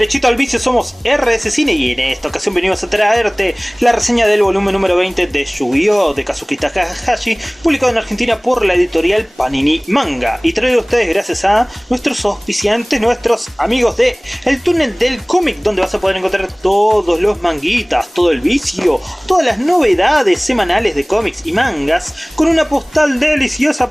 derechito al vicio somos RS Cine y en esta ocasión venimos a traerte la reseña del volumen número 20 de Yu-Gi-Oh! de Kazuki Takahashi, publicado en Argentina por la editorial Panini Manga y traído a ustedes gracias a nuestros auspiciantes, nuestros amigos de El Túnel del Cómic, donde vas a poder encontrar todos los manguitas, todo el vicio, todas las novedades semanales de cómics y mangas, con una postal deliciosa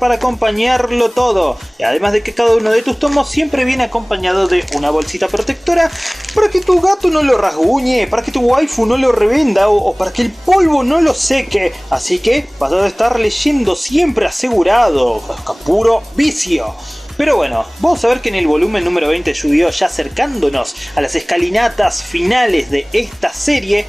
para acompañarlo todo. Y además de que cada uno de tus tomos siempre viene acompañado de una bolsita protectora para que tu gato no lo rasguñe, para que tu waifu no lo revenda o, para que el polvo no lo seque. Así que vas a estar leyendo siempre asegurado. Puro vicio. Pero bueno, vamos a ver que en el volumen número 20 de yu ya acercándonos a las escalinatas finales de esta serie,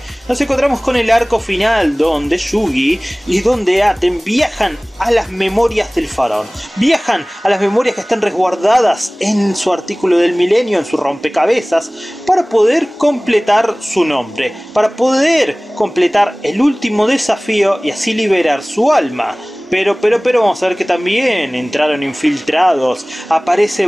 nos encontramos con el arco final donde Yugi y donde Aten viajan a las memorias del faraón. Viajan a las memorias que están resguardadas en su artículo del milenio, en su rompecabezas, para poder completar su nombre, para poder completar el último desafío y así liberar su alma. Pero, pero, pero vamos a ver que también entraron infiltrados. Aparece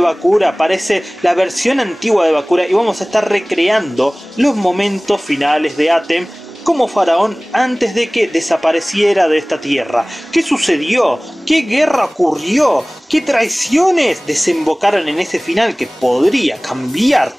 Bakura, aparece la versión antigua de Bakura y vamos a estar recreando los momentos finales de Atem como faraón antes de que desapareciera de esta tierra. ¿Qué sucedió? ¿Qué guerra ocurrió? ¿Qué traiciones desembocaron en ese final que podría cambiar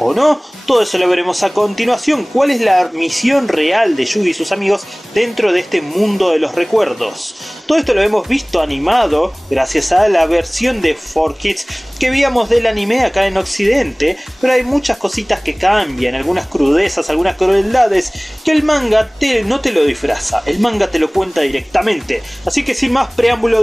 o no, todo eso lo veremos a continuación. ¿Cuál es la misión real de Yugi y sus amigos dentro de este mundo de los recuerdos? Todo esto lo hemos visto animado gracias a la versión de 4Kids que veíamos del anime acá en Occidente, pero hay muchas cositas que cambian, algunas crudezas, algunas crueldades que el manga no te lo disfraza, el manga te lo cuenta directamente. Así que sin más preámbulo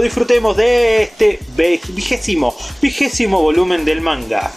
disfrutemos de este vigésimo, vigésimo volumen del manga.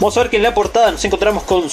Vamos a ver que en la portada nos encontramos con,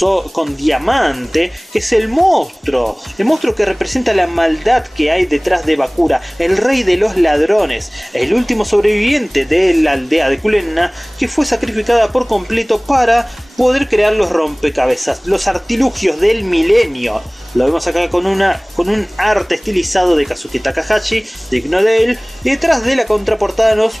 con Diamante, que es el monstruo. El monstruo que representa la maldad que hay detrás de Bakura, el rey de los ladrones, el último sobreviviente de la aldea de Kulenna, que fue sacrificada por completo para poder crear los rompecabezas, los artilugios del milenio. Lo vemos acá con, una, con un arte estilizado de Kazuki Takahashi, de él. Y detrás de la contraportada nos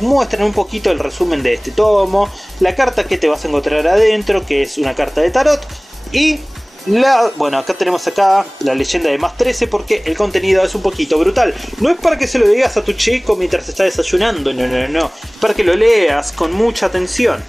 muestran un poquito el resumen de este tomo, la carta que te vas a encontrar adentro, que es una carta de tarot, y la, bueno, acá tenemos acá la leyenda de más 13 porque el contenido es un poquito brutal. No es para que se lo digas a tu chico mientras está desayunando, no, no, no. Para que lo leas con mucha atención.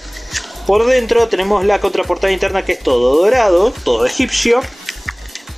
Por dentro tenemos la contraportada interna que es todo dorado, todo egipcio.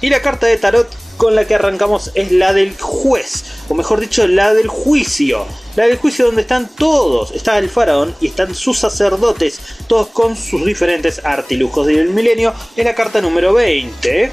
Y la carta de tarot con la que arrancamos es la del juez, o mejor dicho, la del juicio. La del juicio donde están todos, está el faraón y están sus sacerdotes, todos con sus diferentes artilujos del milenio, en la carta número 20.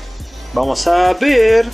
Vamos a ver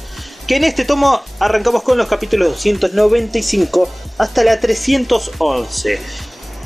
que en este tomo arrancamos con los capítulos 295 hasta la 311.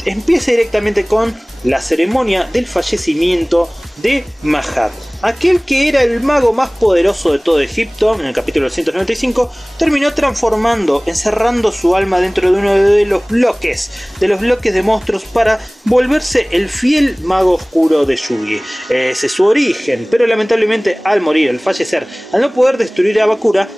Empieza directamente con la ceremonia del fallecimiento de Mahat. Aquel que era el mago más poderoso de todo Egipto, en el capítulo 295, terminó transformando, encerrando su alma dentro de uno de los bloques, de los bloques de monstruos para volverse el fiel mago oscuro de Yugi. Ese es su origen, pero lamentablemente al morir, al fallecer, al no poder destruir a Bakura,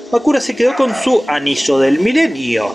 Bakura se quedó con su anillo del milenio.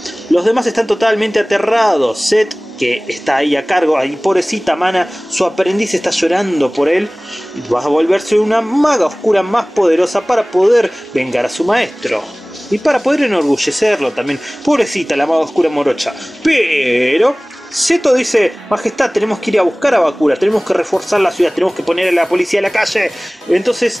Los demás están totalmente aterrados. Set que está ahí a cargo, ahí pobrecita Mana, su aprendiz está llorando por él, y va a volverse una maga oscura más poderosa para poder vengar a su maestro. Y para poder enorgullecerlo también, pobrecita la maga oscura morocha. Pero Seto dice, Majestad, tenemos que ir a buscar a Bakura, tenemos que reforzar la ciudad, tenemos que poner a la policía en la calle. Entonces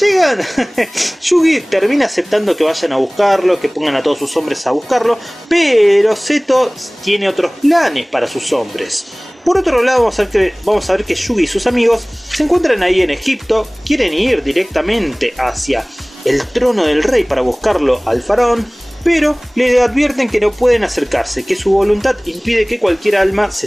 llegan. Yugi termina aceptando que vayan a buscarlo, que pongan a todos sus hombres a buscarlo, pero Seto tiene otros planes para sus hombres. Por otro lado, vamos a, ver que, vamos a ver que Yugi y sus amigos se encuentran ahí en Egipto, quieren ir directamente hacia el trono del rey para buscarlo al faraón, pero le advierten que no pueden acercarse, que su voluntad impide que cualquier alma se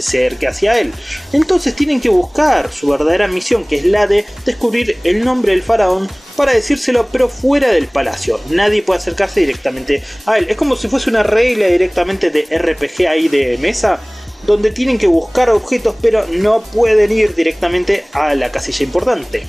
acerque hacia él. Entonces tienen que buscar su verdadera misión, que es la de descubrir el nombre del faraón para decírselo, pero fuera del palacio. Nadie puede acercarse directamente a él. Es como si fuese una regla directamente de RPG ahí de mesa, donde tienen que buscar objetos, pero no pueden ir directamente a la casilla importante.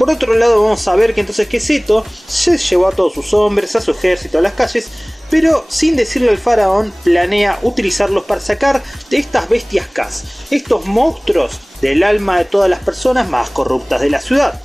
Por otro lado vamos a ver que entonces que Seto se llevó a todos sus hombres, a su ejército a las calles, pero sin decirle al faraón planea utilizarlos para sacar de estas bestias Kas, estos monstruos del alma de todas las personas más corruptas de la ciudad.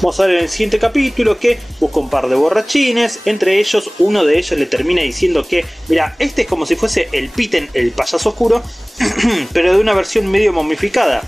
Vamos a ver en el siguiente capítulo que busca un par de borrachines, entre ellos uno de ellos le termina diciendo que, mira, este es como si fuese el Piten, el payaso oscuro, pero de una versión medio momificada.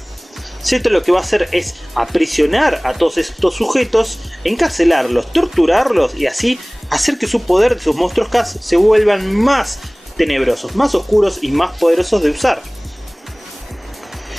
Lo que va a hacer es aprisionar a todos estos sujetos, encarcelarlos, torturarlos y así hacer que su poder de sus monstruos se vuelvan más tenebrosos, más oscuros y más poderosos de usar.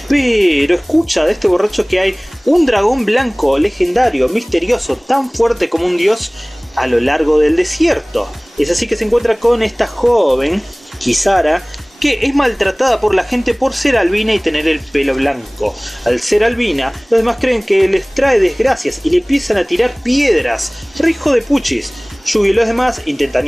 Pero escucha de este borracho que hay un dragón blanco legendario, misterioso, tan fuerte como un dios a lo largo del desierto. Es así que se encuentra con esta joven, Kisara, que es maltratada por la gente por ser albina y tener el pelo blanco. Al ser albina, los demás creen que les trae desgracias y le empiezan a tirar piedras. Rijo de puchis. Yugi y los demás intentan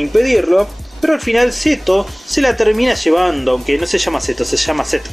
impedirlo, pero al final Seto se la termina llevando, aunque no se llama Seto, se llama Seto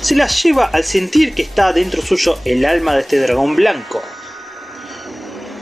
se la lleva al sentir que está dentro suyo el alma de este dragón blanco.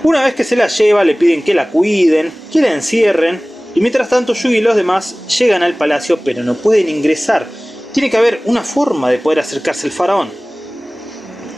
Una vez que se la lleva, le piden que la cuiden, que la encierren, y mientras tanto Yugi y los demás llegan al palacio pero no pueden ingresar. Tiene que haber una forma de poder acercarse al faraón.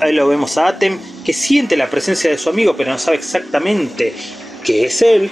Ahí lo vemos a Atem, que siente la presencia de su amigo pero no sabe exactamente qué es él.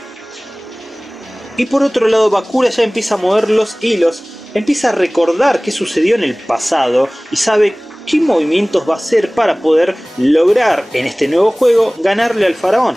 Y por otro lado Bakura ya empieza a mover los hilos empieza a recordar qué sucedió en el pasado y sabe qué movimientos va a hacer para poder lograr en este nuevo juego ganarle al faraón.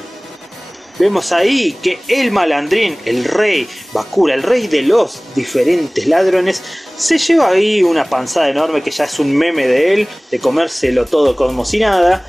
Vemos ahí que el malandrín, el rey Bakura, el rey de los diferentes ladrones, se lleva ahí una panzada enorme que ya es un meme de él, de comérselo todo como si nada,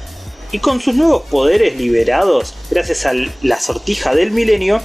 y con sus nuevos poderes liberados, gracias a la sortija del milenio,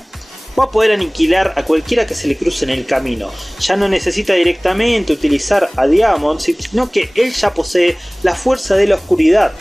va a poder aniquilar a cualquiera que se le cruce en el camino. Ya no necesita directamente utilizar a Diamond, sino que él ya posee la fuerza de la oscuridad.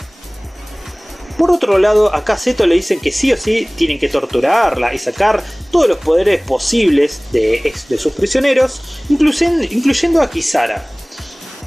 Por otro lado, a Zeto le dicen que sí o sí tienen que torturarla y sacar todos los poderes posibles de, sus prisioneros, incluyendo, incluyendo a Kisara.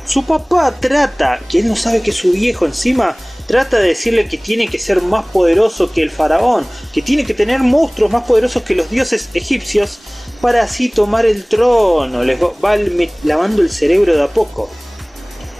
Su papá trata, que él no sabe que es su viejo encima, trata de decirle que tiene que ser más poderoso que el faraón, que tiene que tener monstruos más poderosos que los dioses egipcios para así tomar el trono. Les va lavando el cerebro de a poco.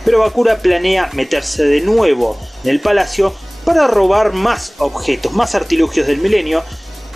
Pero Bakura planea meterse de nuevo en el palacio para robar más objetos, más artilugios del milenio.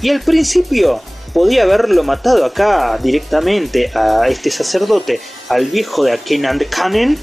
Y al principio podía haberlo matado acá directamente a este sacerdote, al viejo de Akenan Kanen,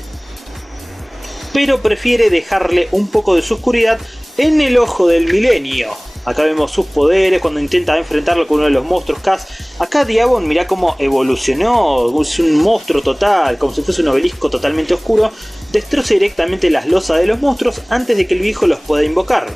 pero prefiere dejarle un poco de su oscuridad en el ojo del milenio. Acá vemos sus poderes cuando intenta enfrentarlo con uno de los monstruos Cas. Acá Diabon mira cómo evolucionó, es un monstruo total, como si fuese un obelisco totalmente oscuro. Destroza directamente las losas de los monstruos antes de que el viejo los pueda invocar.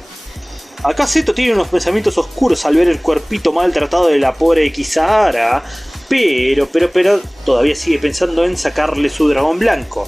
Acá Zeto tiene unos pensamientos oscuros al ver el cuerpito maltratado de la pobre Kisara, pero, pero, pero, todavía sigue pensando en sacarle su dragón blanco.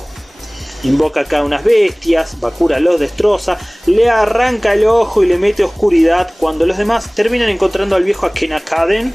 Invoca acá unas bestias, Bakura los destroza, le arranca el ojo y le mete oscuridad cuando los demás terminan encontrando al viejo Akenakaden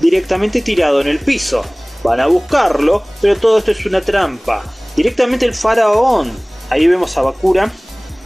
directamente tirado en el piso. Van a buscarlo, pero todo esto es una trampa. Directamente el faraón. Ahí vemos a Bakura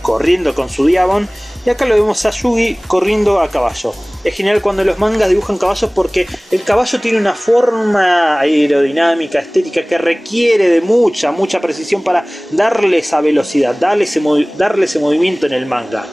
corriendo con su Diabon y acá lo vemos a Yugi corriendo a caballo. Es genial cuando los mangas dibujan caballos porque el caballo tiene una forma aerodinámica, estética que requiere de mucha, mucha precisión para darle esa velocidad, darle ese, darle ese movimiento en el manga.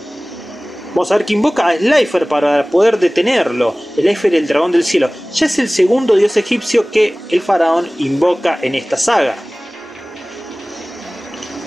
Vamos a ver que invoca a Slifer para poder detenerlo. Slifer, el dragón del cielo. Ya es el segundo dios egipcio que el faraón invoca en esta saga.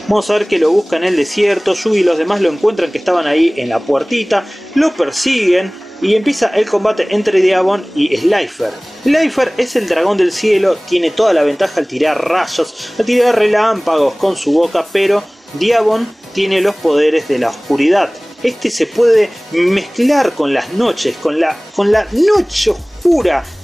Ver que lo busca en el desierto. Yugi y los demás lo encuentran que estaban ahí en la puertita. Lo persiguen y empieza el combate entre Diabon y Slifer. Slifer es el dragón del cielo, tiene toda la ventaja al tirar rayos, al tirar relámpagos con su boca, pero Diabon tiene los poderes de la oscuridad. Este se puede mezclar con las noches, con la, con la noche oscura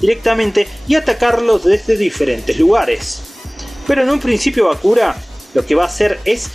directamente y atacarlos desde diferentes lugares. Pero en un principio Bakura lo que va a hacer es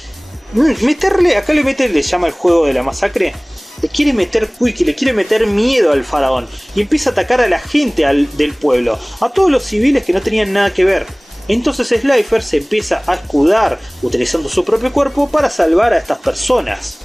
meterle, acá le mete, le llama el juego de la masacre, le quiere meter quick, le quiere meter miedo al faraón y empieza a atacar a la gente del pueblo, a todos los civiles que no tenían nada que ver. Entonces Slifer se empieza a escudar utilizando su propio cuerpo para salvar a estas personas.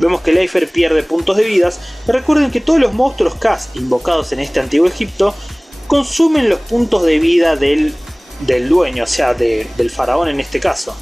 Vemos que Slifer pierde puntos de vidas, recuerden que todos los monstruos Kas invocados en este antiguo Egipto consumen los puntos de vida del, del dueño, o sea, del faraón en este caso.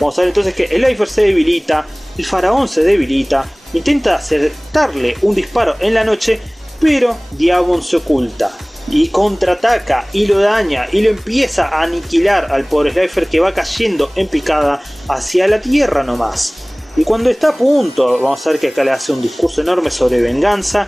Vamos a ver entonces que el Lifer se debilita, el faraón se debilita, intenta acertarle un disparo en la noche, pero Diabon se oculta y contraataca y lo daña y lo empieza a aniquilar al pobre Slifer que va cayendo en picada hacia la tierra nomás. Y cuando está a punto, vamos a ver que acá le hace un discurso enorme sobre venganza,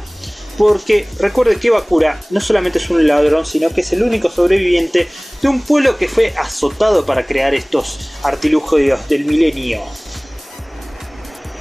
porque recuerde que Bakura no solamente es un ladrón, sino que es el único sobreviviente de un pueblo que fue azotado para crear estos artilugios del milenio.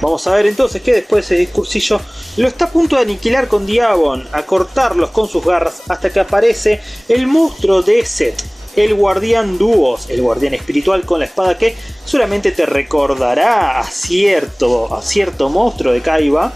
Vamos a ver entonces que después de ese discursillo lo está a punto de aniquilar con Diabon, a cortarlos con sus garras hasta que aparece el monstruo de Set, el guardián dúos, el guardián espiritual con la espada que solamente te recordará a cierto, a cierto monstruo de Kaiba.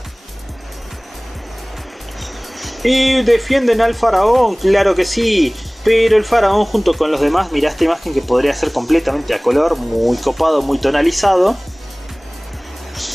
Y defienden al faraón, claro que sí. Pero el faraón junto con los demás, mira esta imagen que podría ser completamente a color, muy copado, muy tonalizado.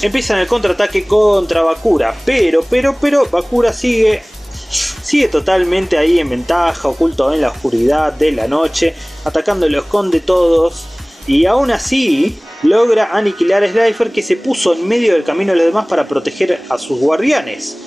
Empiezan el contraataque contra Bakura, pero, pero, pero, Bakura sigue sigue totalmente ahí en ventaja, oculto en la oscuridad de la noche, atacando los de todos y aún así logra aniquilar a Slifer que se puso en medio del camino de los demás para proteger a sus guardianes.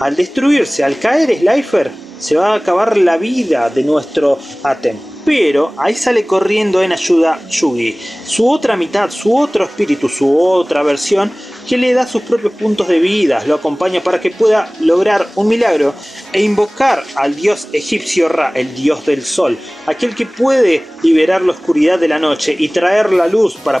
Al destruirse, al caer Slifer, se va a acabar la vida de nuestro Atem. Pero ahí sale corriendo en ayuda Yugi, su otra mitad, su otro espíritu, su otra versión, que le da sus propios puntos de vida, lo acompaña para que pueda lograr un milagro e invocar al dios egipcio Ra, el dios del sol, aquel que puede liberar la oscuridad de la noche y traer la luz para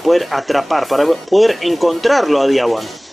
poder atrapar, para poder encontrarlo a Diabon.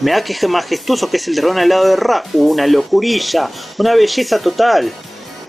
Me da que majestuoso que es el dragón al lado de Ra, una locurilla, una belleza total.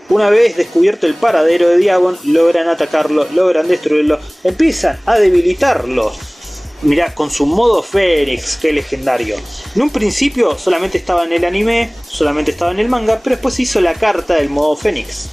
Una vez descubierto el paradero de Diabon, logran atacarlo, logran destruirlo, empiezan a debilitarlo Mirá, con su modo Fénix, que legendario. En un principio solamente estaba en el anime, solamente estaba en el manga, pero después hizo la carta del modo Fénix.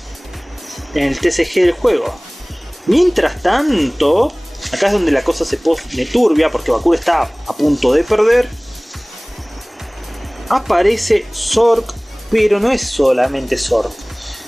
En el TCG del juego. Mientras tanto, acá es donde la cosa se pone turbia, porque Bakura está a punto de perder. Aparece Zork, pero no es solamente Zork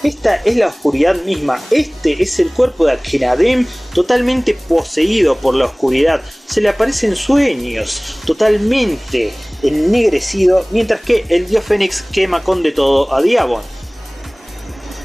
esta es la oscuridad misma. Este es el cuerpo de Akenadem totalmente poseído por la oscuridad. Se le aparecen sueños, totalmente ennegrecido, mientras que el dios Fénix quema con de todo a Diabon.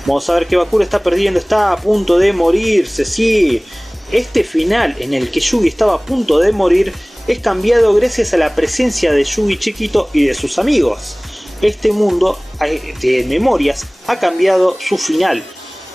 Vamos a ver que Bakura está perdiendo, está a punto de morirse, sí. Este final en el que Yugi estaba a punto de morir es cambiado gracias a la presencia de Yugi chiquito y de sus amigos este mundo de memorias ha cambiado su final.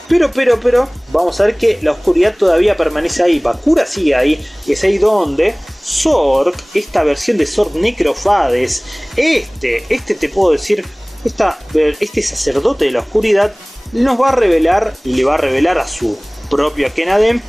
Pero, pero, pero, vamos a ver que la oscuridad todavía permanece ahí. Bakura sigue ahí, y es ahí donde Zork, esta versión de Zork Necrofades, este, este te puedo decir, esta, este sacerdote de la oscuridad, nos va a revelar, y le va a revelar a su propio Akenadem,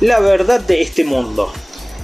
la verdad de este mundo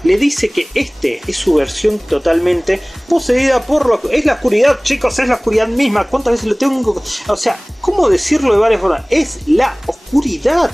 le dice que este es su versión totalmente poseída por lo es la oscuridad, chicos, es la oscuridad misma. ¿Cuántas veces lo tengo? O sea, ¿cómo decirlo de varias formas? Es la oscuridad.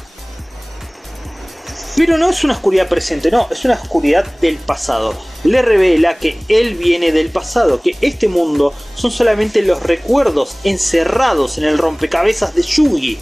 Pero no es una oscuridad presente, no, es una oscuridad del pasado. Le revela que él viene del pasado, que este mundo son solamente los recuerdos encerrados en el rompecabezas de Yugi,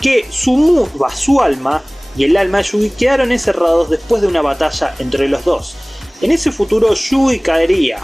que su, su alma y el alma de Yugi quedaron encerrados después de una batalla entre los dos. En ese futuro Yugi caería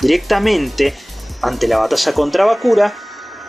directamente ante la batalla contra Bakura.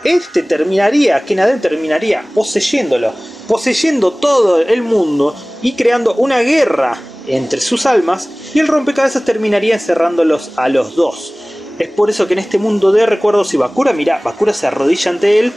Este terminaría, Kenaden terminaría poseyéndolo, poseyendo todo el mundo y creando una guerra entre sus almas y el rompecabezas terminaría encerrándolos a los dos. Es por eso que en este mundo de recuerdos y Bakura, mira, Bakura se arrodilla ante él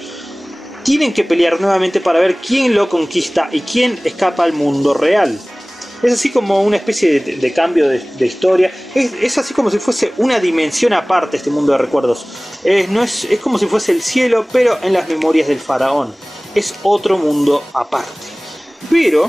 tienen que pelear nuevamente para ver quién lo conquista y quién escapa al mundo real. Es así como una especie de, cambio de, historia. Es, así como si fuese una dimensión aparte este mundo de recuerdos. Es, no es, es como si fuese el cielo, pero en las memorias del faraón. Es otro mundo aparte. Pero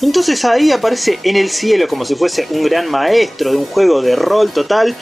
entonces ahí aparece en el cielo como si fuese un gran maestro de un juego de rol total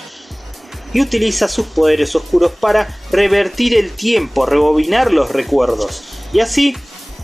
y utiliza sus poderes oscuros para revertir el tiempo, rebobinar los recuerdos y así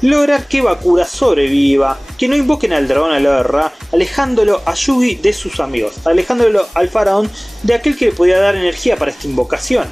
lograr que Bakura sobreviva, que no invoquen al dragón a la guerra, alejándolo a Yugi de sus amigos, alejándolo al faraón de aquel que le podía dar energía para esta invocación.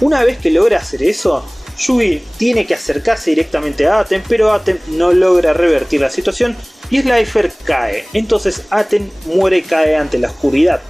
Una vez que logra hacer eso, Yugi tiene que acercarse directamente a Atem, pero Atem no logra revertir la situación y Slifer cae. Entonces Atem muere y cae ante la oscuridad.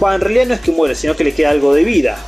Va, en realidad no es que muere, sino que le queda algo de vida.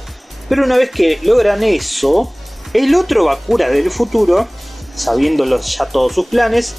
Pero una vez que logran eso, el otro Bakura del futuro, sabiendo ya todos sus planes,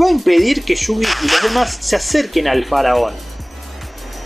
va a impedir que Yugi y los demás se acerquen al faraón.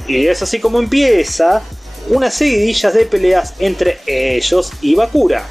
Y es así como empieza una seguidilla de peleas entre ellos y Bakura.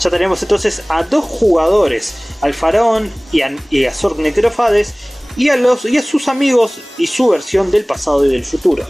Ya tenemos entonces a dos jugadores, al faraón y a, y a y a, los, y a sus amigos y su versión del pasado y del futuro.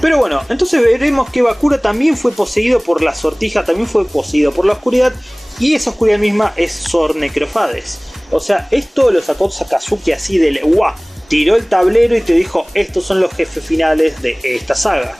Pero bueno, entonces veremos que Bakura también fue poseído por la sortija, también fue poseído por la oscuridad, y esa oscuridad misma es Sor Necrofades. O sea, esto lo sacó Sakazuki así del ¡Wah! Tiró el tablero y te dijo, estos son los jefes finales de esta saga.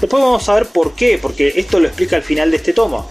Después vamos a ver por qué, porque esto lo explica al final de este tomo.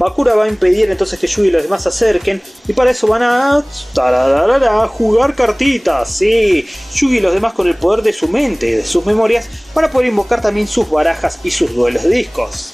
Bakura va a impedir entonces que Yugi y los demás se acerquen. Y para eso van a, jugar cartitas. Sí, Yugi y los demás con el poder de su mente y de sus memorias para poder invocar también sus barajas y sus duelos de discos.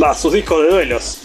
Va, sus discos de duelos.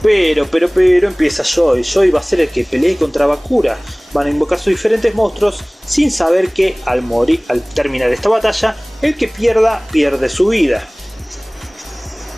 Pero, pero, pero empieza Joy. Joy va a ser el que pelee contra Bakura. Van a invocar sus diferentes monstruos sin saber que al morir, al terminar esta batalla, el que pierda pierde su vida.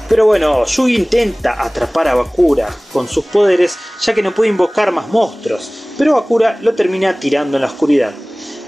Pero bueno, Yugi intenta atrapar a Bakura con sus poderes ya que no puede invocar más monstruos, pero Bakura lo termina tirando en la oscuridad.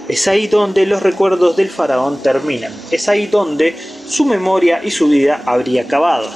Es ahí donde los recuerdos del faraón terminan, es ahí donde su memoria y su vida habría acabado.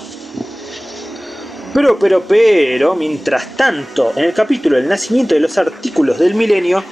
Pero, pero, pero, mientras tanto, en el capítulo El nacimiento de los artículos del milenio,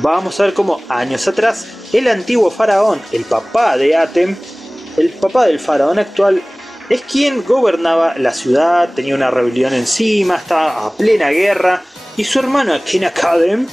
vamos a ver cómo años atrás, el antiguo faraón, el papá de Atem, el papá del faraón actual, es quien gobernaba la ciudad, tenía una rebelión encima, estaba a plena guerra, y su hermano Akadem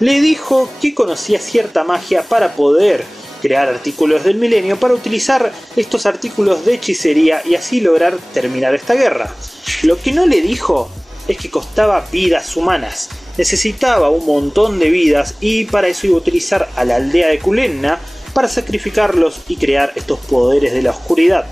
le dijo que conocía cierta magia para poder crear artículos del milenio para utilizar estos artículos de hechicería y así lograr terminar esta guerra. Lo que no le dijo es que costaba vidas humanas, necesitaba un montón de vidas y para eso iba a utilizar a la aldea de Kulenna para sacrificarlos y crear estos poderes de la oscuridad.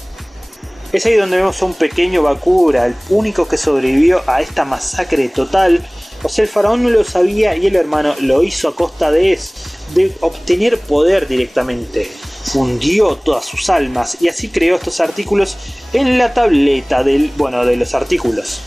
Es ahí donde vemos a un pequeño Bakura, el único que sobrevivió a esta masacre total. O sea, el faraón no lo sabía y el hermano lo hizo a costa de, de obtener poder directamente. Fundió todas sus almas y así creó estos artículos en la tableta del, bueno, de los artículos.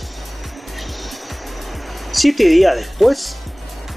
Siete días después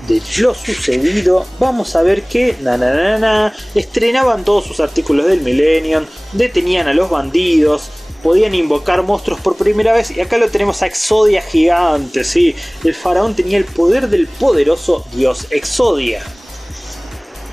de lo sucedido, vamos a ver que na, na, na, estrenaban todos sus artículos del Millennium, detenían a los bandidos, podían invocar monstruos por primera vez y acá lo tenemos a Exodia gigante, ¿sí? El faraón tenía el poder del poderoso dios Exodia.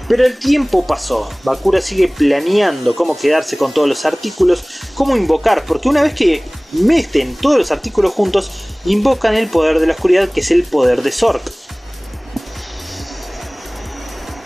Pero el tiempo pasó, Bakura sigue planeando cómo quedarse con todos los artículos, cómo invocar, porque una vez que meten todos los artículos juntos, invocan el poder de la oscuridad que es el poder de Zork.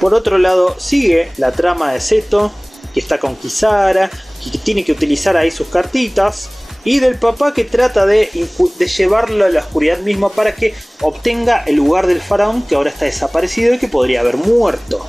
Por otro lado, sigue la trama de Seto, que está con Kisara, que tiene que utilizar ahí sus cartitas. Y del papá que trata de, de llevarlo a la oscuridad misma para que obtenga el lugar del faraón que ahora está desaparecido y que podría haber muerto.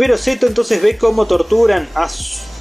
Pero Seto entonces ve cómo torturan a,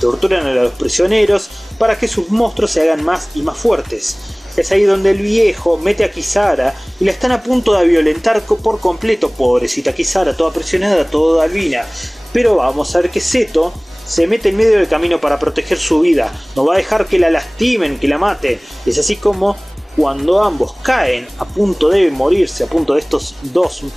torturan a los prisioneros para que sus monstruos se hagan más y más fuertes. Es ahí donde el viejo mete a Kisara y la están a punto de violentar por completo, pobrecita Kisara, toda presionada, toda albina. Pero vamos a ver que Seto se mete en medio del camino para proteger su vida, no va a dejar que la lastimen, que la mate. Es así como cuando ambos caen a punto de morirse, a punto de estos dos,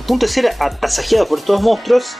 a punto de ser atasajeados por estos monstruos,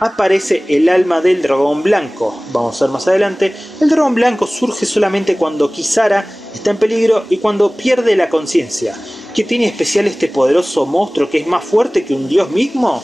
aparece el alma del dragón blanco. Vamos a ver más adelante. El dragón blanco surge solamente cuando Kisara está en peligro y cuando pierde la conciencia. ¿Qué tiene especial este poderoso monstruo que es más fuerte que un dios mismo?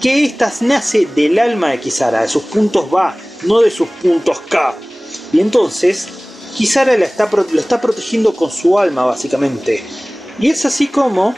Que estas nace del alma de Kisara, de sus puntos Va, no de sus puntos K. Y entonces, Kisara la está, lo está protegiendo con su alma, básicamente. Y es así como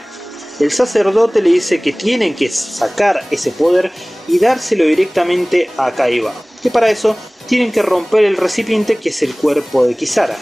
el sacerdote le dice que tienen que sacar ese poder y dárselo directamente a Kaiba. Que para eso tienen que romper el recipiente que es el cuerpo de Kisara.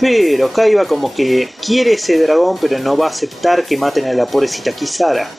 Pero Kaiba como que quiere ese dragón pero no va a aceptar que maten a la pobrecita Kisara.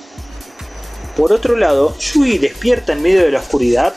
Por otro lado, Yui despierta en medio de la oscuridad,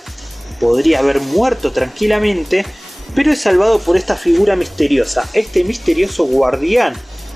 podría haber muerto tranquilamente, pero es salvado por esta figura misteriosa, este misterioso guardián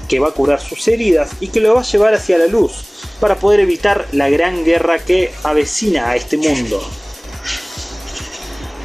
que va a curar sus heridas y que lo va a llevar hacia la luz para poder evitar la gran guerra que avecina a este mundo.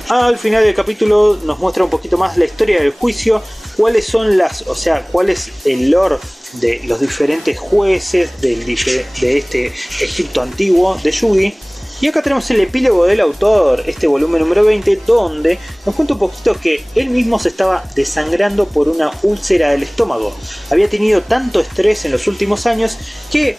Al final del capítulo nos muestra un poquito más la historia del juicio, cuáles son las, o sea, cuál es el lore de los diferentes jueces del, de este Egipto antiguo de Yugi y acá tenemos el epílogo del autor, este volumen número 20, donde nos cuenta un poquito que él mismo se estaba desangrando por una úlcera del estómago. Había tenido tanto estrés en los últimos años que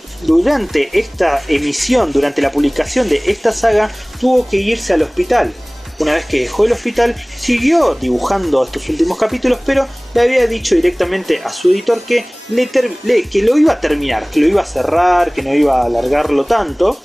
durante esta emisión, durante la publicación de esta saga, tuvo que irse al hospital. Una vez que dejó el hospital, siguió dibujando estos últimos capítulos, pero le había dicho directamente a su editor que, le que lo iba a terminar, que lo iba a cerrar, que no iba a alargarlo tanto.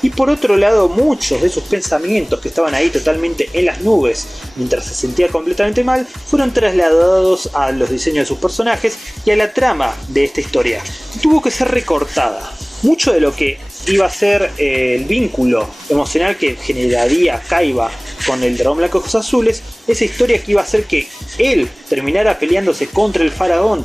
Y por otro lado, muchos de sus pensamientos que estaban ahí totalmente en las nubes mientras se sentía completamente mal, fueron trasladados a los diseños de sus personajes y a la trama de esta historia. Tuvo que ser recortada. Mucho de lo que iba a ser eh, el vínculo emocional que generaría Kaiba con el dragón blanco ojos azules, esa historia que iba a hacer que él terminara peleándose contra el faraón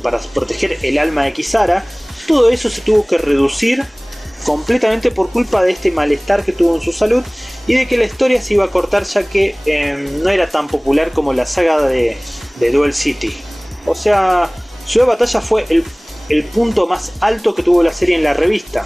para proteger el alma de Kisara, todo eso se tuvo que reducir completamente por culpa de este malestar que tuvo en su salud y de que la historia se iba a cortar ya que em, no era tan popular como la saga de, Duel City. O sea, su batalla fue el punto más alto que tuvo la serie en la revista.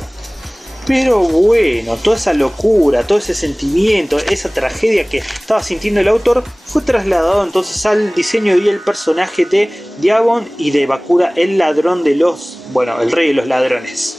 Pero bueno, toda esa locura, todo ese sentimiento, esa tragedia que estaba sintiendo el autor fue trasladado entonces al diseño y el personaje de Diabon y de Bakura, el ladrón de los, bueno, el rey de los ladrones.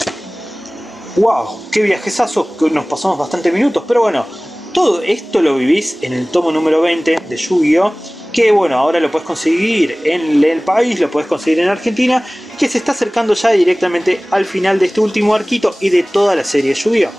¡Wow! ¡Qué viajesazo! Nos pasamos bastante minutos, pero bueno, todo esto lo vivís en el tomo número 20 de Yu-Gi-Oh! Que bueno, ahora lo puedes conseguir en el país, lo puedes conseguir en Argentina, que se está acercando ya directamente al final de este último arquito y de toda la serie Yu-Gi-Oh!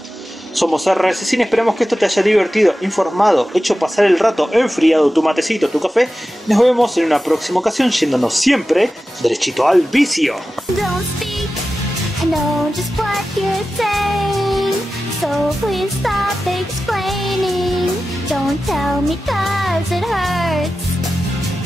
Somos RSC, esperamos que esto te haya divertido, informado, hecho pasar el rato, enfriado tu matecito, tu café. Nos vemos en una próxima ocasión, yéndonos siempre derechito al vicio. I know just what you're saying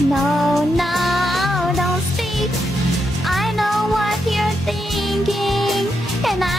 No, no, don't speak. I know what you're thinking, and I.